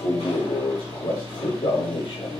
powerful warlord's quest for domination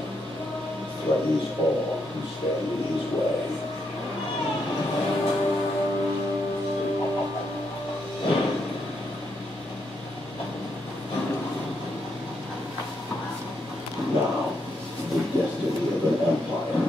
threatens all who stand in his way. Now, the destiny of an empire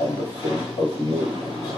and the fate of millions.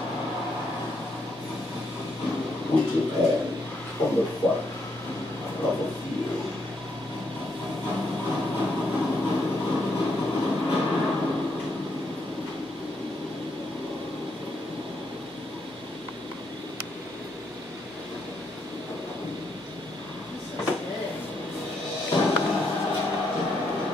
Will depend on the fight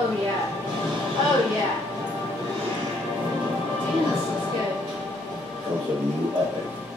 Oh yeah. Oh yeah. Damn, this is good. comes a new epic.